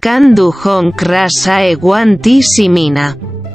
Candujon crasa e guantissimina.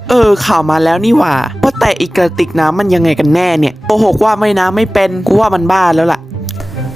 เออ ข่าวมาแล้วนี่หว่า ว่าแต่อีกกระติกน้ำมันยังไงกันแน่เนี่ยโกหกว่าไม่น้ำไม่เป็นกูว่ามันบ้าแล้วล่ะ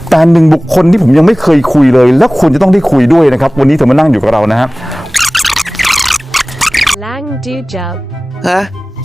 แต่หนึ่งบุคคลที่ผมยังไม่เคยคุยเลย และควรจะต้องได้คุยด้วยนะครับ วันนี้เธอมานั่งอยู่กับเรานะฮะ Lang du job. ฮะ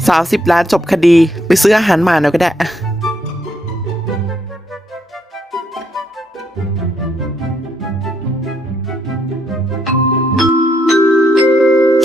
สาวสิบล้านจบคดี ไปซื้ออาหารหมาหน่อยก็ได้อะ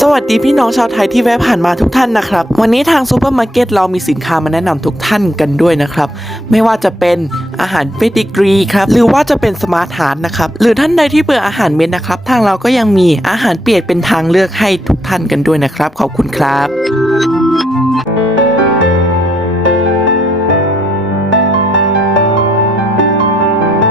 สวัสดีพี่น้องชาวไทยที่แวะผ่านมาทุกท่านนะครับ วันนี้ทางซูเปอร์มาร์เก็ตเรามีสินค้ามาแนะนำทุกท่านกันด้วยนะครับ ไม่ว่าจะเป็นอาหารเปติกรีครับ หรือว่าจะเป็นสมาร์ทฮาร์ดนะครับ หรือท่านใดที่เบื่ออาหารเม็ดนะครับ ทางเราก็ยังมีอาหารเปียกเป็นทางเลือกให้ทุกท่านกันด้วยนะครับ ขอบคุณครับ